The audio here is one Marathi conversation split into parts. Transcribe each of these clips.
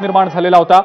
निर्माण झालेला होता.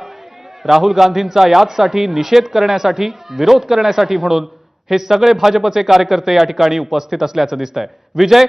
राहुल गांधींचा याचसाठी निषेध करण्यासाठी विरोध करण्यासाठी म्हणून हे सगळे भाजपचे कार्यकर्ते या ठिकाणी उपस्थित असल्याचं दिसत आहे विजय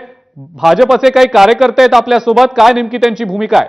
भाजपचे काही कार्यकर्ते आहेत आपल्यासोबत. काय नेमकी त्यांची भूमिका आहे?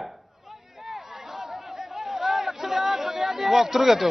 घेतो.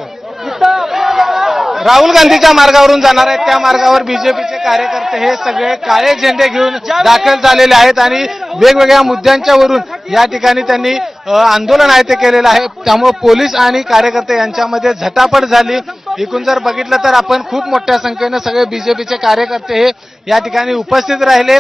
राहुल गांधीच्या मार्गावरून जाणार आहेत. त्या मार्गावर बीजेपीचे कार्यकर्ते हे सगळे काळे झेंडे घेऊन दाखल झालेले आहेत आणि वेगवेगळ्या मुद्द्यांच्या वरून या ठिकाणी त्यांनी आंदोलन आहे ते केलेलं आहे. त्यामुळे पोलीस आणि कार्यकर्ते यांच्यामध्ये झटापट झाली. एकूण जर बघितलं तर आपण खूप मोठ्या संख्येनं सगळे बीजेपीचे कार्यकर्ते हे या ठिकाणी उपस्थित राहिले.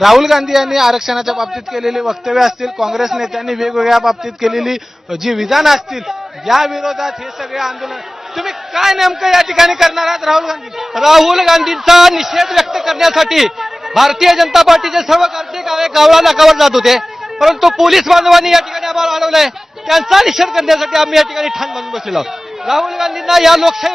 राहुल गांधी यांनी आरक्षणाच्या बाबतीत केलेली वक्तव्य असतील. काँग्रेस नेत्यांनी वेगवेगळ्या बाबतीत केलेली जी विधानं असतील या विरोधात हे सगळे आंदोलन. तुम्ही काय नेमकं या ठिकाणी करणार आहात राहुल गांधी? राहुल गांधींचा निषेध व्यक्त करण्यासाठी भारतीय जनता पार्टीचे सर्व कार्यकर्ते कावळा नाकावर जात होते. परंतु पोलीस बांधवांनी या ठिकाणी आम्हाला अडवलंय त्यांचा निषेध करण्यासाठी आम्ही या ठिकाणी ठाण बांधून बसलेलो आहोत. राहुल गांधींना या लोकशाही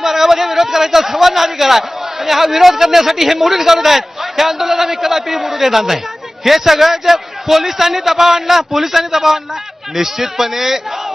मार्गामध्ये विरोध करायचा सर्वांना अधिकार आहे. आणि हा विरोध करण्यासाठी हे मोडून काढत आहेत. हे आंदोलन आम्ही कदापि मोडू देणार नाही. हे सगळं जे पोलिसांनी दबाव आणला पोलिसांनी दबाव आणला. निश्चितपणे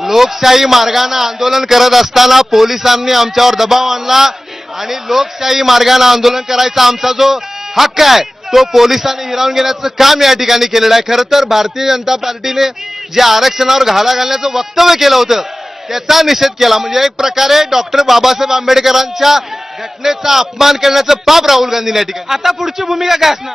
लोकशाही मार्गाने आंदोलन करत असताना पोलिसांनी आमच्यावर दबाव आणला आणि लोकशाही मार्गाने आंदोलन करायचा आमचा जो हक्क आहे तो पोलिसांनी हिरावून घेण्याचं काम या ठिकाणी केलेलं आहे. खरं तर भारतीय जनता पार्टीने जे आरक्षणावर घाला घालण्याचं वक्तव्य केलं होतं त्याचा निषेध केला. म्हणजे एक प्रकारे डॉक्टर बाबासाहेब आंबेडकरांच्या घटनेचा अपमान करण्याचं पाप राहुल गांधीने या ठिकाणी. आता पुढची भूमिका काय असणार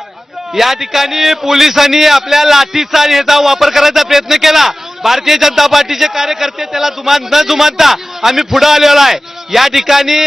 आहे? या ठिकाणी पोलिसांनी आपल्या लाठीचा ह्याचा वापर करायचा प्रयत्न केला. भारतीय जनता पार्टीचे कार्यकर्ते त्याला जुमान न जुमानता आम्ही पुढे आलेलो आहे. या ठिकाणी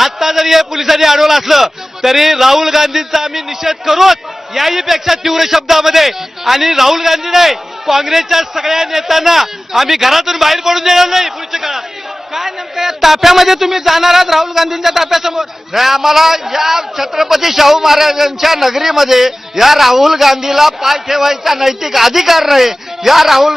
आता जरी हे पोलिसांनी अडवलं असलं तरी राहुल गांधींचा आम्ही निषेध करूच याही पेक्षा तीव्र शब्दामध्ये. आणि राहुल गांधी नाही काँग्रेसच्या सगळ्या नेत्यांना आम्ही घरातून बाहेर पडून देणार नाही पुढच्या काळात. काय नेमकं या ताप्यामध्ये तुम्ही जाणार आहात राहुल गांधींच्या ताप्यासमोर नाही आम्हाला या छत्रपती शाहू महाराजांच्या नगरीमध्ये या राहुल गांधीला पाय ठेवायचा नैतिक अधिकार नाही. या राहुल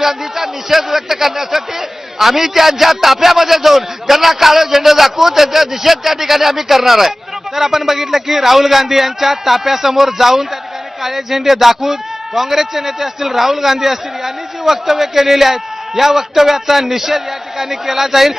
गांधीचा निषेध व्यक्त करण्यासाठी आम्ही त्यांच्या ताफ्यामध्ये जाऊन त्यांना काळे झेंडे दाखवून त्यांचा निषेध त्या ठिकाणी आम्ही करणार आहे. तर आपण बघितलं की राहुल गांधी यांच्या ताप्यासमोर जाऊन त्या ठिकाणी काळे झेंडे दाखवून काँग्रेसचे नेते असतील राहुल गांधी असतील यांनी जी वक्तव्य केलेली आहेत या वक्तव्याचा निषेध या ठिकाणी केला जाईल.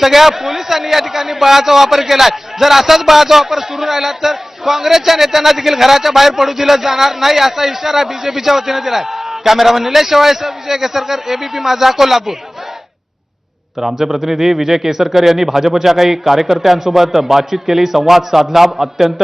सगळ्या पोलिसांनी या ठिकाणी बळाचा वापर केलाय. जर असाच बळाचा वापर सुरू राहिला तर काँग्रेसच्या नेत्यांना देखील घराच्या बाहेर पडू दिलं जाणार नाही असा इशारा बीजेपीच्या वतीने दिलाय. कॅमेरामन निलेश शेवाळेसह विजय केसरकर एबीपी माझा कोल्हापूर. तर आमचे प्रतिनिधी विजय केसरकर यांनी भाजपच्या काही कार्यकर्त्यांसोबत बातचीत केली संवाद साधला. अत्यंत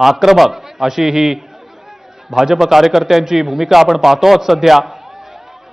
आक्रमक अशी ही भाजप कार्यकर्त्यांची भूमिका आपण पाहतो आहोत सध्या.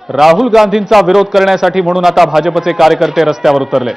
राहुल गांधींचा विरोध करण्यासाठी म्हणून आता भाजपचे कार्यकर्ते रस्त्यावर उतरले.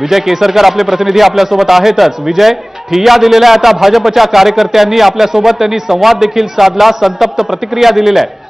विजय केसरकर आपले प्रतिनिधी आपल्यासोबत आहेतच. विजय ठिय्या दिलेल्या आता भाजपच्या कार्यकर्त्यांनी. आपल्यासोबत त्यांनी संवाद देखील साधला संतप्त प्रतिक्रिया दिलेल्या आहे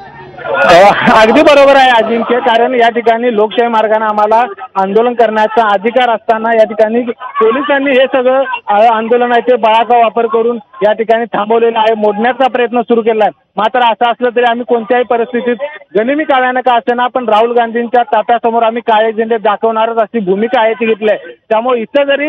अगदी बरोबर आहे अजिंक्य. कारण या ठिकाणी लोकशाही मार्गाने आम्हाला आंदोलन करण्याचा अधिकार असताना या ठिकाणी पोलिसांनी हे सगळं आंदोलनाचे आंदोलन आहे ते बळाचा वापर करून या ठिकाणी थांबवलेलं आहे. मोडण्याचा प्रयत्न सुरू केला आहे. मात्र असं असलं तरी आम्ही कोणत्याही परिस्थितीत गनिमी काव्यानं का असेना पण राहुल गांधींच्या तात्यासमोर आम्ही काळे झेंडे दाखवणारच अशी भूमिका आहे ती घेतली आहे. त्यामुळे इथं जरी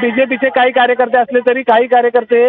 बीजेपीचे काही कार्यकर्ते असले तरी काही कार्यकर्ते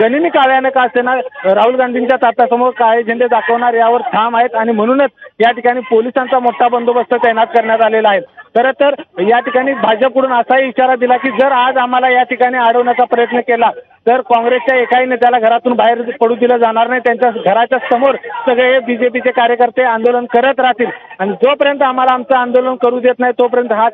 गनिमी काव्यानं का असेना राहुल गांधींच्या तात्यासमोर काळे झेंडे दाखवणार यावर ठाम आहेत आणि म्हणूनच या ठिकाणी पोलिसांचा मोठा बंदोबस्त तैनात करण्यात आलेला आहे. खरं तर या ठिकाणी भाजपकडून असाही इशारा दिला की जर आज आम्हाला या ठिकाणी अडवण्याचा प्रयत्न केला तर काँग्रेसच्या एकाही नेत्याला घरातून बाहेर पडू दिलं जाणार नाही. त्यांच्या घराच्या समोर सगळे बीजेपीचे कार्यकर्ते आंदोलन करत राहतील. आणि जोपर्यंत आम्हाला आमचं आंदोलन करू देत नाही तोपर्यंत हा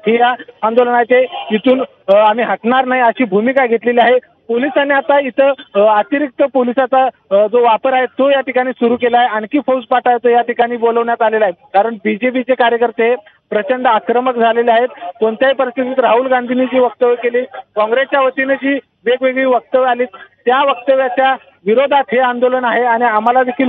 ठिया आंदोलनाचे इथून आम्ही हटणार नाही अशी भूमिका घेतलेली आहे. पोलिसांनी आता इथं अतिरिक्त पोलिसाचा जो वापर आहे तो या ठिकाणी सुरू केला आहे आणखी फौजपाट आहे तो या ठिकाणी बोलवण्यात आलेला आहे. कारण बीजेपीचे कार्यकर्ते प्रचंड आक्रमक झालेले आहेत. कोणत्याही परिस्थितीत राहुल गांधींनी जी वक्तव्य केली काँग्रेसच्या वतीने जी वेगवेगळी वक्तव्य आली त्या वक्तव्याच्या विरोधात हे आंदोलन आहे आणि आम्हाला देखील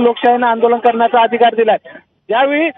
लोकशाहीनं आंदोलन करण्याचा अधिकार दिला आहे ज्यावेळी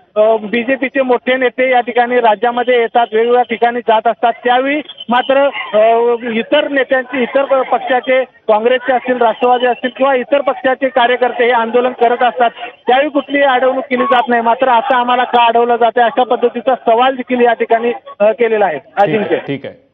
बीजेपीचे मोठे नेते या ठिकाणी राज्यामध्ये येतात वेगवेगळ्या ठिकाणी जात असतात त्यावेळी मात्र इतर नेत्यांचे इतर पक्षाचे काँग्रेसचे असतील राष्ट्रवादी असतील किंवा इतर पक्षाचे कार्यकर्ते हे आंदोलन करत असतात त्यावेळी कुठलीही अडवणूक केली जात नाही. मात्र आता आम्हाला का अडवलं जाते अशा पद्धतीचा सवाल देखील या ठिकाणी केलेला आहे. अजिंक्य ठीक आहे.